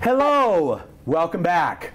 Hello, welcome back.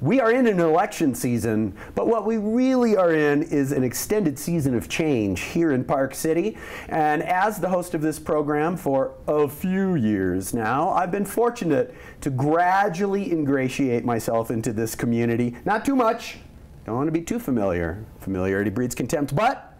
We are in an election season, but what we really are in is an extended season of change here in Park City. And as the host of this program for a few years now, I've been fortunate to gradually ingratiate myself into this community. Not too much, don't want to be too familiar. Familiarity breeds contempt, but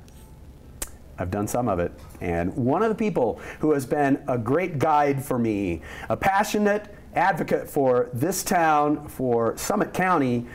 I've done some of it. And one of the people who has been a great guide for me, a passionate advocate for this town, for Summit County,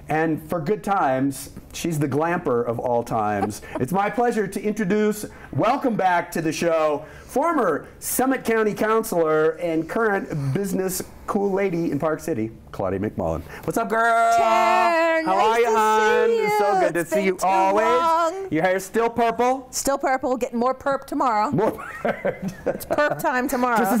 and for good times, she's the glamper of all times. it's my pleasure to introduce, welcome back to the show, former Summit County Councilor and current business cool lady in Park City, Claudia McMullin. What's up, girl? How nice are you, hon? It's so good It's to see you always. long. Your hair's still purple. Still purple, getting more perp tomorrow. More Perp time tomorrow. Just as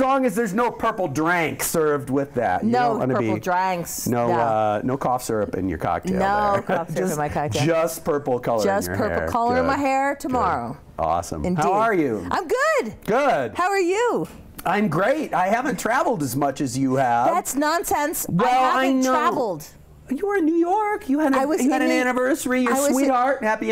long as there's no purple drank served with that. You no purple be, drinks. No, Uh, no cough syrup in your cocktail. No there. cough syrup in my cocktail. Just purple color Just in your purple hair. color in my hair Good. tomorrow. Awesome. Indeed. How are you? I'm good. Good. How are you? I'm great. I haven't traveled as much as you have. That's nonsense. Well, I I haven't know. traveled. you were in New York. You had, a, I was you had an New- anniversary. Your I was in- sweetheart. Happy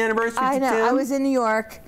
anniversary I know. Tim. I was in New York.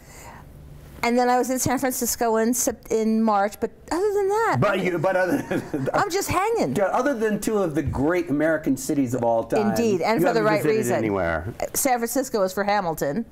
And then I was in San Francisco in in March, but other than that, But you, but other than, I'm just hanging. Other than two of the great American cities of all time. Indeed, and for the right reason. Anywhere. San Francisco is for Hamilton.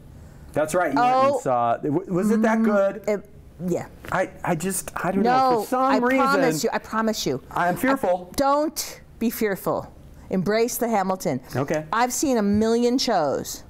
That's right. You Oh. saw. Was it that mm-hmm. good? It- yeah. I, I just I don't know for some I reason. promise you. I promise you. I'm fearful. Don't be fearful. Embrace the Hamilton. Okay. I've seen a million shows.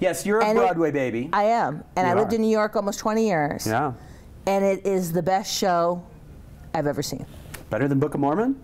Yes, you're a And it- Broadway baby. I am, and You I lived are. in New York almost 20 years. yeah. And it is the best show I've ever seen. Better than Book of Mormon?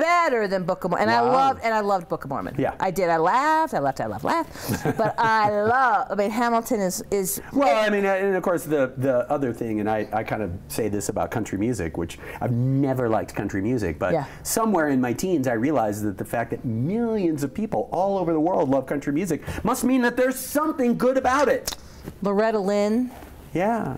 Better than Book of Mormon. And I loved and I loved Book of Mormon. Yeah. I did. I laughed. I laughed. I laughed. Laughed. but I love. I mean, Hamilton is is. Well, I mean, and of course, the, the other thing, and I, I kind of say this about country music, which I've never liked country music, but Yeah. somewhere in my teens, I realized that the fact that millions of people all over the world love country music must mean that there's something good about it. Loretta Lynn. Yeah,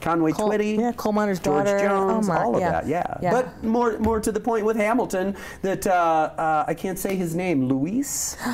Conway Cole- Twitty, yeah, Coal Miner's George Daughter. Jones, Oh my- all of yeah. that. Yeah. Yeah. but more more to the point with Hamilton that uh, uh, I can't say his name, Luis.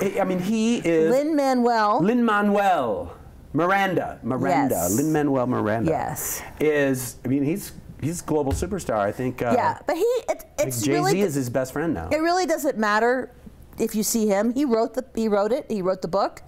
I mean, he is Lin Manuel. Lin Manuel Miranda. Miranda. Yes. Lin Manuel Miranda. Yes. Is I mean he's he's a global superstar. I think. Uh, yeah, but he. It, it's Jay Z really. is his best friend now. It really doesn't matter if you see him. He wrote the he wrote it. He wrote the book.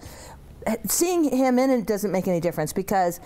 Seeing him in it doesn't make any difference because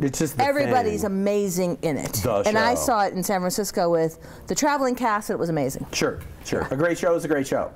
It's just the everybody's thing. amazing in it. The and I saw it in San Francisco with the traveling cast, and it was amazing. Sure, sure. A great show is a great show.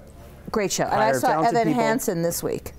Great show. And I saw Evan people. Hansen this week.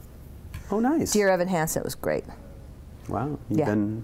Oh, nice. Dear Evan Hansen, it was great. Wow, you've Yeah. been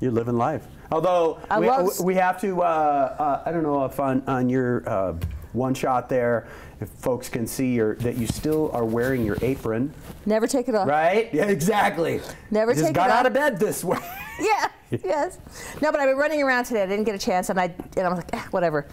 you're living life. Although I we, we have to, uh, uh, I don't know if on, on your uh, one shot there, if folks can see your, that you still are wearing your apron, Never take it off. right? Yeah, exactly. Never You just got out of bed this way. Yeah. yes. No, but I've been running around today. I didn't get a chance, and I and I was like, eh, whatever.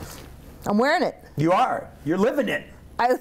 I'm wearing it. you are. You're living it. I,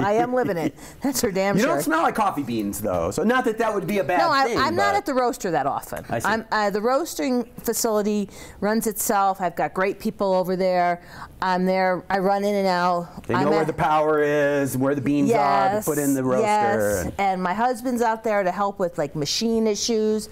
I am living it. That's her damn You sure. don't smell like coffee beans though, so not that that would be a bad thing. No, I, thing. I'm not at the roaster that often. I see. I'm, uh, the roasting facility runs itself. I've got great people over there. I'm there. I run in and out. They know I'm where at- the power is, where the beans are to put in the roaster. Yes, and- and my husband's out there to help with like machine issues.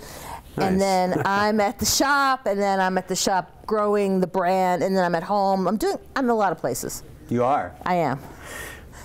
Nice. And then I'm at the shop, and then I'm at the shop growing the brand, and then I'm at home. I'm doing. I'm in a lot of places. You are. I am.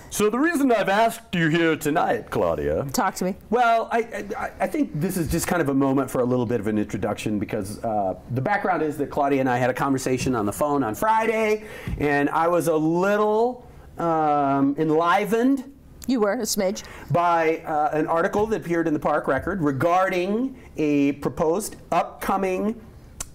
So the reason I've asked you here tonight, Claudia, Talk to me. Well, I, I, I think this is just kind of a moment for a little bit of an introduction because uh, the background is that Claudia and I had a conversation on the phone on Friday, and I was a little um, enlivened You were a smidge. by uh, an article that appeared in the Park Record regarding a proposed upcoming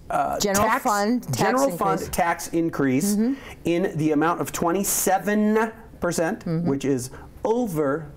uh, General tax, fund tax general increase. Mm-hmm. fund tax increase in the amount of 27 percent, Mm-hmm. which is over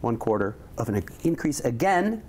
one quarter of an increase again.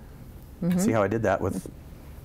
Mm-hmm. See how I did that with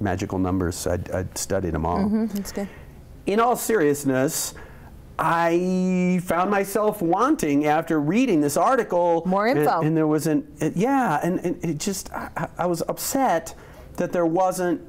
magical numbers? I, I studied them all That's good. in all seriousness, I found myself wanting after reading this article. More and- info. And, there was an, uh, yeah, and, and it just, I, I was upset that there wasn't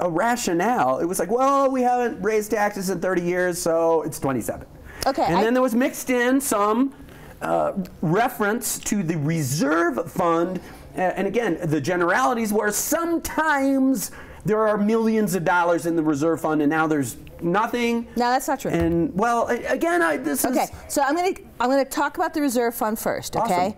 a rationale. It was like, well, we haven't raised taxes in 30 years, so it's 27. Okay, And I- then there was mixed in some uh, reference to the reserve fund. Uh, and again, the generalities were sometimes there are millions of dollars in the reserve fund, and now there's nothing. No, that's not true. And well, again, I, this Okay, is so I'm going to I'm going to talk about the reserve fund first. Okay,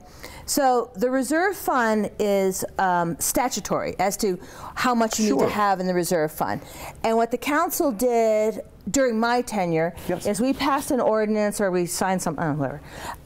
Awesome. So the reserve fund is um, statutory as to how much you need to have in the reserve fund, and what the council did during my tenure Yes. is we passed an ordinance or we signed some oh, whatever,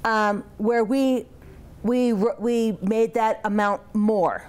um, where we we we made that amount more.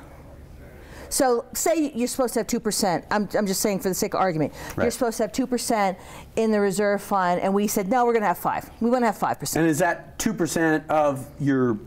So say you're supposed to have 2%. I'm, I'm just saying for the sake of argument. You're supposed to have 2% in the reserve fund, and we said, no, we're going to have 5 We want to have 5%. and is that two percent of your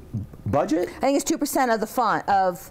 budget I think it's 2% of the fund, of,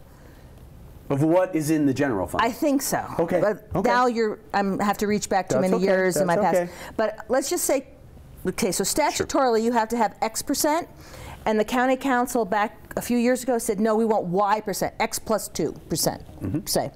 of what is in the general fund? I think so. Okay, But okay. now you're, I'm have to reach back too That's many okay, years in my past. okay. But let's just say, okay, so statutorily you have to have X percent, and the county council back a few years ago said, no, we want Y percent, X plus 2 percent, Mm-hmm. say.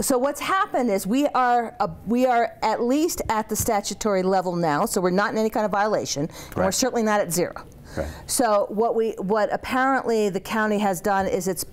So what's happened is we are uh, we are at least at the statutory level now, so we're not in any kind of violation, and we're certainly not at zero. Right. So what we what apparently the county has done is it's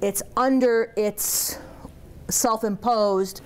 it's under its self-imposed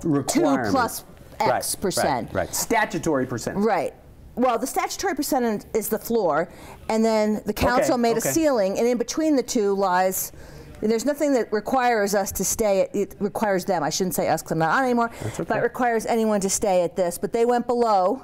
two plus X Right, percent. Right, right. Statutory percent. Right. Well, the statutory percent is the floor, and then the council Okay, made okay. a ceiling, and in between the two lies. There's nothing that requires us to stay at. It requires them. I shouldn't say us because I'm not on anymore. okay. But requires anyone to stay at this. But they went below,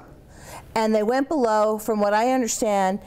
and they went below, from what I understand,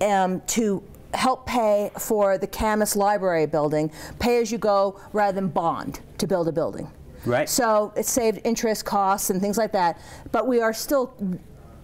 um, to help pay for the Kamas Library building, pay as you go rather than bond to build a building. Right. So it saved interest costs and things like that. But we are still,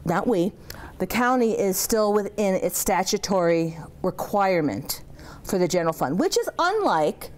not we, the county is still within its statutory requirement for the general fund, which is unlike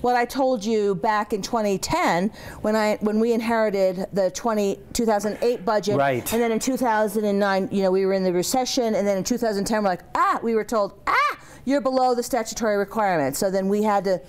what I told you back in 2010 when I when we inherited the 20 2008 budget. Right. and then in 2009 you know we were in the recession and then in 2010 we're like ah we were told ah you're below the statutory requirement. So then we had to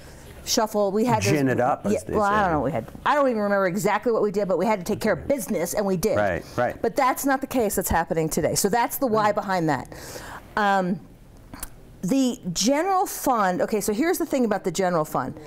shuffle we had Gin to it up, as yeah, well I don't know we had I don't even remember exactly what we did but we had to take care of business and we did. Right, right. but that's not the case that's happening today. So that's the why behind that. Um, the general fund, okay, so here's the thing about the general fund.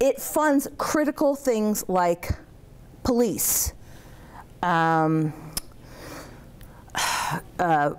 It funds critical things like police, um, uh,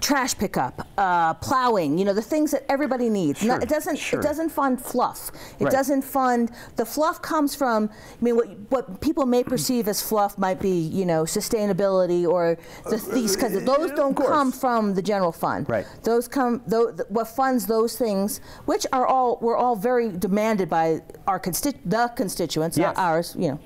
trash pickup, uh, plowing, you know, the things that everybody needs. No, Sure, it doesn't sure. it doesn't fund fluff. It Right. doesn't fund the fluff comes from I mean what what people may perceive as fluff might be, you know, sustainability or the these cuz those don't come from the general fund. Right. Those come tho- th- what funds those things which are all were all very demanded by our consti- the constituents, Yes. not ours, you know.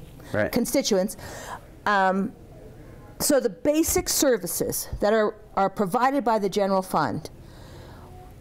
Right. Constituents. Um, so the basic services that are, are provided by the general fund,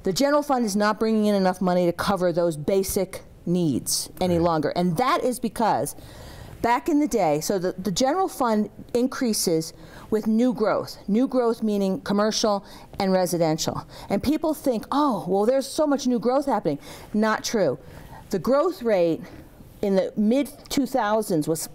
the general fund is not bringing in enough money to cover those basic needs any longer. And that is because back in the day, so the, the general fund increases with new growth. New growth meaning commercial and residential. And people think, oh, well, there's so much new growth happening. Not true. The growth rate in the mid 2000s was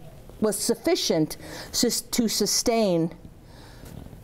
was sufficient sus- to sustain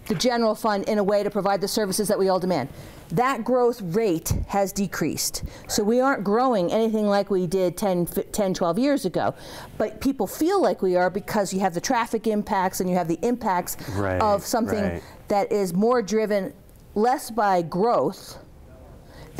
the general fund in a way to provide the services that we all demand. That growth rate has decreased. So we aren't growing anything like we did 10, 10, 12 years ago. But people feel like we are because you have the traffic impacts and you have the impacts Right, of something right. that is more driven less by growth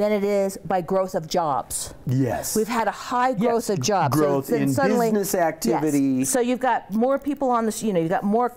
than it is by growth of jobs. Yes. We've had a high growth Yes, of jobs. growth then in suddenly, business Yes. activity. So you've got more people on the, you know, you've got more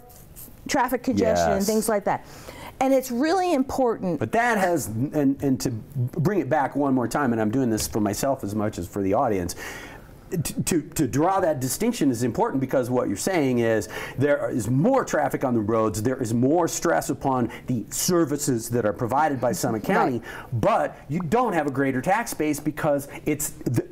traffic congestion and things like that. And it's really important. But that has, and, and to bring it back one more time, and I'm doing this for myself as much as for the audience. To, to, draw that distinction is important because what you're saying is there is more traffic on the roads, there is more stress upon the services that are provided by Summit County, but you don't have a greater tax base because it's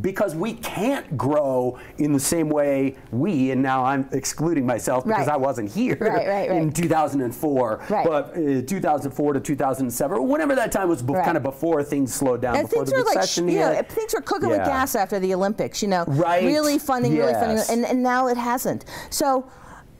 because we can't grow in the same way we and now I'm excluding myself because Right. I wasn't here Right, right, in 2004, Right. but uh, 2004 to 2007, whenever that time was, be- Right. kind of before things slowed down, and before things the were like, recession you know, things were cooking with gas after the Olympics, you know. Right. Really funding, really funding, and, and now it hasn't. So,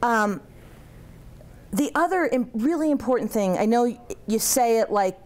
um, the other im- really important thing, I know y- you say it like,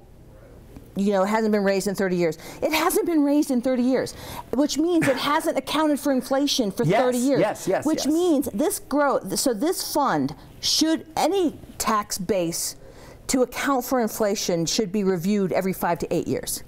you know, it hasn't been raised in 30 years. It hasn't been raised in 30 years, which means it hasn't accounted for inflation for Yes, 30 years. yes, yes, Which yes. means this growth, so this fund should, any tax base to account for inflation should be reviewed every five to eight years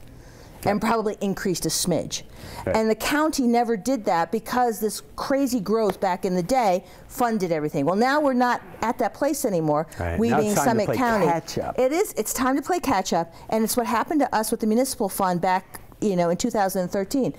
and probably increased a smidge. Right. And the county never did that because this crazy growth back in the day funded everything. Well, now we're not at that place anymore. Right. We Now it's being Summit play County. catch up. It is. It's time to play catch up, and it's what happened to us with the municipal fund back, you know, in 2013,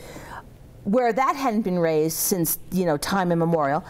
where that hadn't been raised since you know time immemorial,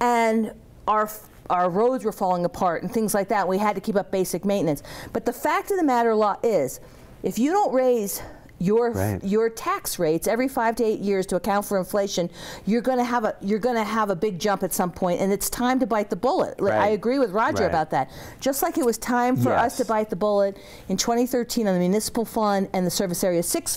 and our our roads were falling apart and things like that. We had to keep up basic maintenance. But the fact of the matter law is, if you don't raise your Right. your tax rates every five to eight years to account for inflation, you're going to have a you're going to have a big jump at some point, and it's time to bite the bullet. Like, I agree with Roger Right. about that. Just like it was time for us to bite the bullet in 2013 on the municipal fund and the service area six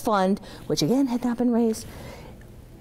fund, which again had not been raised.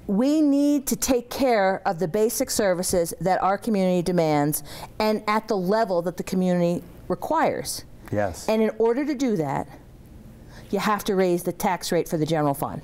We need to take care of the basic services that our community demands and at the level that the community requires. Yes. And in order to do that, you have to raise the tax rate for the general fund.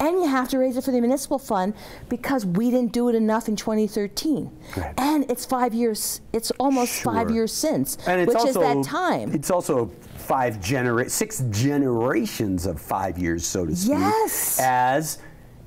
And you have to raise it for the municipal fund because we didn't do it enough in 2013. Right. And it's five years, it's almost five years since, and it's which also, is that time. It's also five genera- six generations of five years, so to speak. Yes. As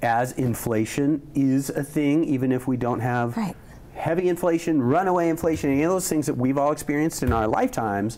as inflation is a thing, even if we don't have Right. heavy inflation, runaway inflation, any of those things that we've all experienced in our lifetimes.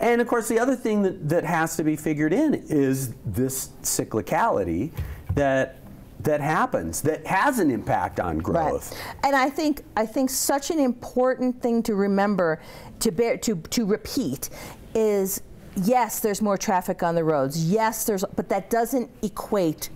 And of course, the other thing that, that has to be figured in is this cyclicality that that happens that has an impact on growth. Right. And I think I think such an important thing to remember to bear to to repeat is yes, there's more traffic on the roads. Yes, there's but that doesn't equate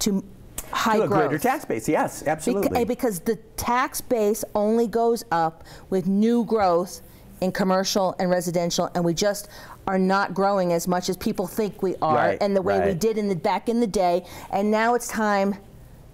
to high To a growth. greater tax base, yes, Beca- absolutely. because the tax base only goes up with new growth in commercial and residential, and we just are not growing as much as people think we are, Right, and the way we did in the back in the day. And now it's time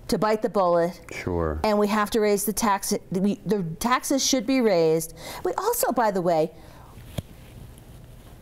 to bite the bullet. Sure. And we have to raise the tax. We, the taxes should be raised. We also, by the way,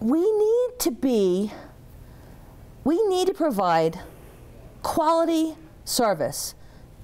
we need to be. We need to provide quality service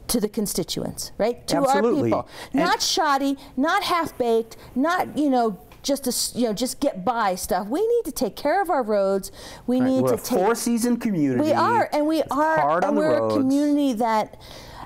to the constituents, right? To Absolutely. our people. And- Not shoddy, not half baked, not, you know, just to, you know, just get by stuff. We need to take care of our roads. We need We're to a take four-season community. we are, and we It's are, hard and on the we're roads. a community that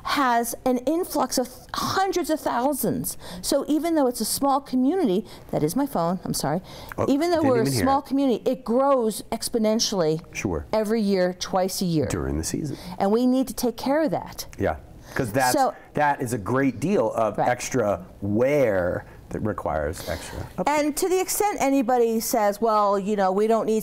has an influx of hundreds of thousands. So even though it's a small community, that is my phone. I'm sorry. Oh, even though we're a even hear small it. community, it grows exponentially. Sure. Every year, twice a year, during the season. and we need to take care of that. Yeah, because that's So- that is a great deal of Right. extra wear that requires extra. And to the extent anybody says, well, you know, we don't need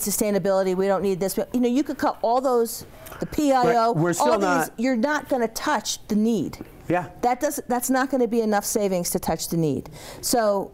sustainability, we don't need this, you know, you could cut all those, the PIO, we're still all these, not- you're not going to touch the need. Yeah. That does, that's not going to be enough savings to touch the need. So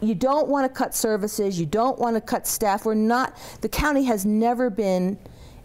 you don't want to cut services, you don't want to cut staff. We're not, the county has never been,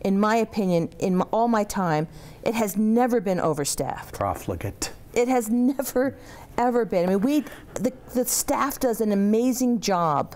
in my opinion, in my, all my time, it has never been overstaffed. Profligate. It has never, ever been. I mean, we, the, the staff does an amazing job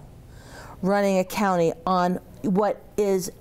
running a county on what is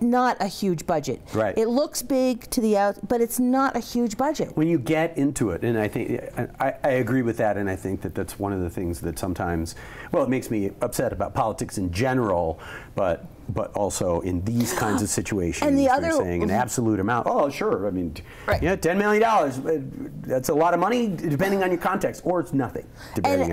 not a huge budget. Right. It looks big to the out, but it's not a huge budget. When you get into it, and I think I, I agree with that, and I think that that's one of the things that sometimes, well, it makes me upset about politics in general, but but also in these kinds of situations. And the where you're saying an absolute amount. Oh, sure. I mean, Right. yeah, ten million dollars. Uh, that's a lot of money, depending on your context, or it's nothing. And on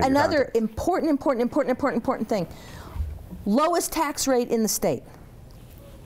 another important, important, important, important, important thing: lowest tax rate in the state.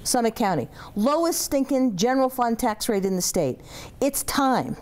Summit County, lowest stinking general fund tax rate in the state. It's time.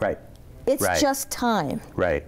right. It's Right. just time. Right.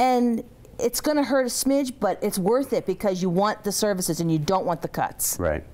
And it's going to hurt a smidge, but it's worth it because you want the services and you don't want the cuts. Right.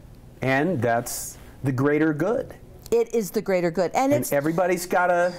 And that's the greater good. It is the greater good, and, And it's everybody's got to,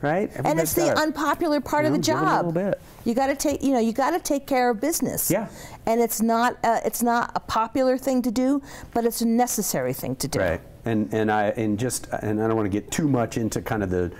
right? and it's the Everybody's gotta- unpopular part you of the a job. You got to take, you know, you got to take care of business. Yeah. And it's not, uh, it's not a popular thing to do, but it's a necessary thing to do. Right. And and I and just and I don't want to get too much into kind of the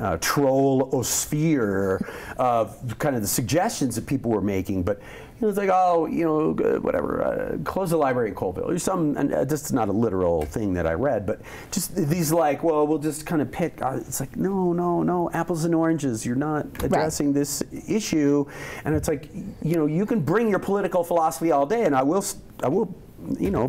uh, troll-osphere of kind of the suggestions that people were making. But it was like, oh, you know, whatever, uh, close the library in Coalville. Or some, and uh, this is not a literal thing that I read, but just these like, well, we'll just kind of pick. Uh, it's like, no, no, no, apples and oranges. You're not addressing this issue, and it's like, you know, you can bring your political philosophy all day, and I will, I will, you know,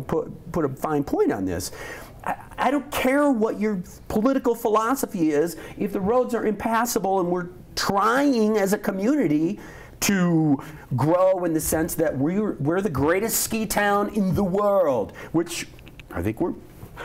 put put a fine point on this. I, I don't care what your political philosophy is if the roads are impassable and we're trying as a community to grow in the sense that we're, we're the greatest ski town in the world, which I think we're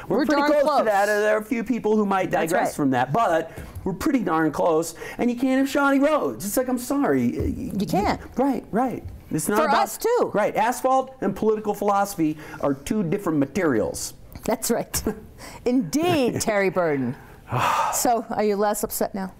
we're, We're pretty darn close, to that. Uh, There are a few people who might digress right. from that, but we're pretty darn close. And you can't have shoddy roads. It's like I'm sorry, you can't. Right, right. It's not For about, us, too. Right. Asphalt and political philosophy are two different materials. That's right. Indeed, Terry Burden. So, are you less upset now?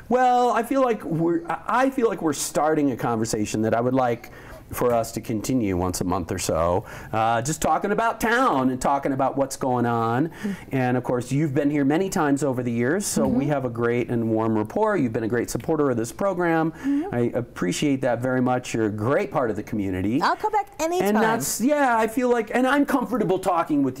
Well, I feel like we're I feel like we're starting a conversation that I would like for us to continue once a month or so, uh, just talking about town and talking about what's going on. And of course, you've been here many times over the years, so we have a great and warm rapport. You've been a great supporter of this program. I appreciate that very much. You're a great part of the community. I'll come back anytime. And that's yeah, I feel like, and I'm comfortable talking with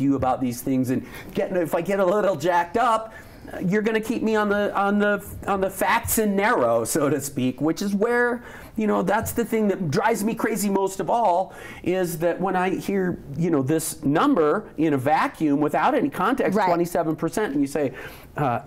you about these things and getting. If I get a little jacked up, you're going to keep me on the on the on the facts and narrow, so to speak, which is where you know that's the thing that drives me crazy most of all is that when I hear you know this number in a vacuum without any context, Right. 27 percent, and you say. Uh,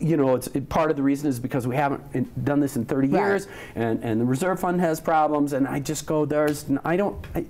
you know, it's it, part of the reason is because we haven't done this in 30 Right. years, and, and the reserve fund has problems, and I just go, there's, I don't, I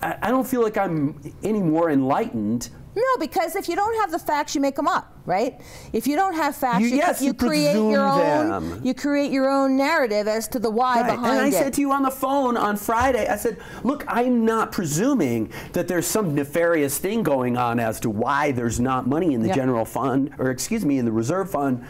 I don't feel like I'm any more enlightened. No, because if you don't have the facts, you make them up, right? If you don't have facts, You- you, yes, you create your own. them. You create your own narrative as to the why Right. behind it. And I it. said to you on the phone on Friday, I said, look, I'm not presuming that there's some nefarious thing going on as to why there's not money in the Yep. general fund, or excuse me, in the reserve fund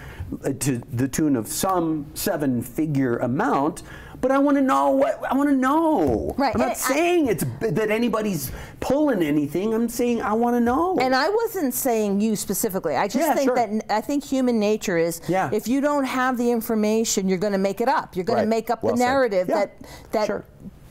uh, to the tune of some seven figure amount. But I want to know what I want to know. Right, I'm not and I- saying it's that anybody's pulling anything. I'm saying I want to know. And I wasn't saying you specifically. I just Yeah, think sure. that I think human nature is Yeah. if you don't have the information, you're going to make it up. You're going Right. to make up Well the narrative Yeah. that that sure.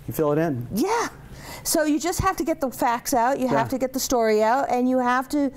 You fill it in. yeah. So you just have to get the facts out. You have to get the story out, and you have to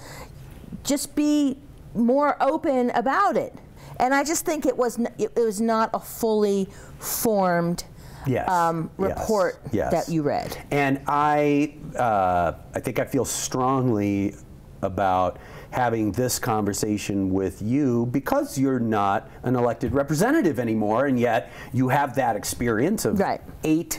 just be more open about it. And I just think it was n- it, it was not a fully formed Yes. um, Yes. report Yes. that you read. And I, uh, I think I feel strongly about having this conversation with you because you're not an elected representative anymore, and yet you have that experience of Right. eight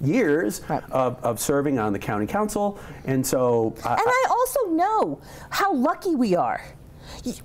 years Right. of, of serving on the county council, and so uh, I, And I also know how lucky we are.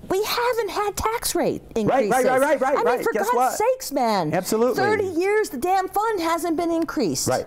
We haven't had tax rate increases. right, right, right, right, I mean, right. for Guess God's what? sakes, man. Absolutely. 30 years, the damn fund hasn't been increased. Right.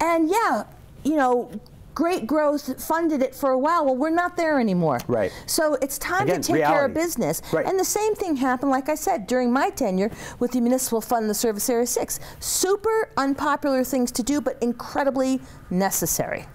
And yeah, you know, great growth funded it for a while. Well, we're not there anymore. Right. So it's time Again, to take care of business. Right. And the same thing happened, like I said, during my tenure with the Municipal Fund and the Service Area 6. Super unpopular things to do, but incredibly necessary.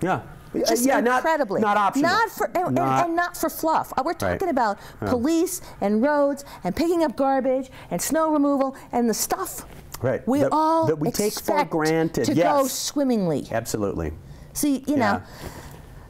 yeah, Just yeah, not incredibly. not optional, Not for and, and- Not- and not for fluff. Uh, We're talking Right. about police and roads and picking up garbage and snow removal and the stuff Right. we That- all that we take for granted. to go swimmingly. absolutely. See, you know.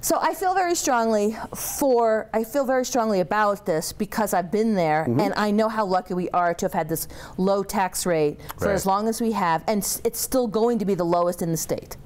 So I feel very strongly for I feel very strongly about this because I've been there Mm-hmm. and I know how lucky we are to have had this low tax rate for Right. as long as we have and it's still going to be the lowest in the state.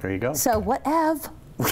There you go. So whatever.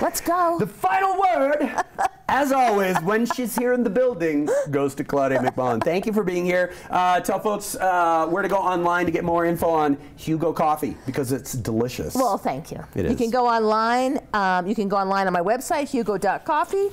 Let's go. The final word, as always, when she's here in the building, goes to Claudia McMullin. Thank you for being here. Uh, tell folks uh, where to go online to get more info on Hugo Coffee because it's delicious. Well, thank you. It you is. can go online. Um, you can go online on my website, hugo.coffee,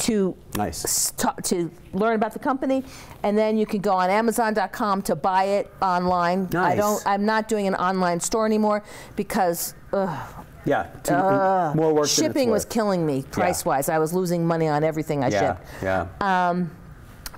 to Nice. to learn about the company, and then you can go on Amazon.com to buy it online. Nice. I don't. I'm not doing an online store anymore because ugh, yeah, too, more work. shipping was killing me price wise. I was losing money on everything I Yeah, shipped. yeah.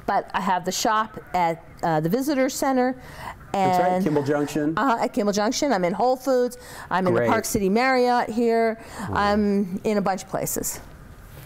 But I have the shop at uh, the visitor center. And That's right, Kimball Junction. Uh, at Kimball Junction. I'm in Whole Foods. I'm in the Park City Marriott here. I'm in a bunch of places.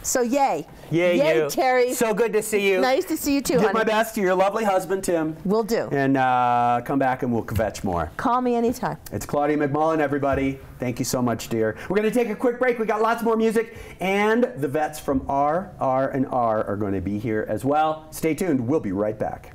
So yay. Yay, yay, you. Terry. So good to see you. nice to see you too, Give honey. my best to your lovely husband, Tim. Will do. And uh, come back and we'll kvetch more. Call me anytime. It's Claudia McMullin, everybody. Thank you so much, dear. We're going to take a quick break. We got lots more music, and the vets from R, R, and R are going to be here as well. Stay tuned. We'll be right back.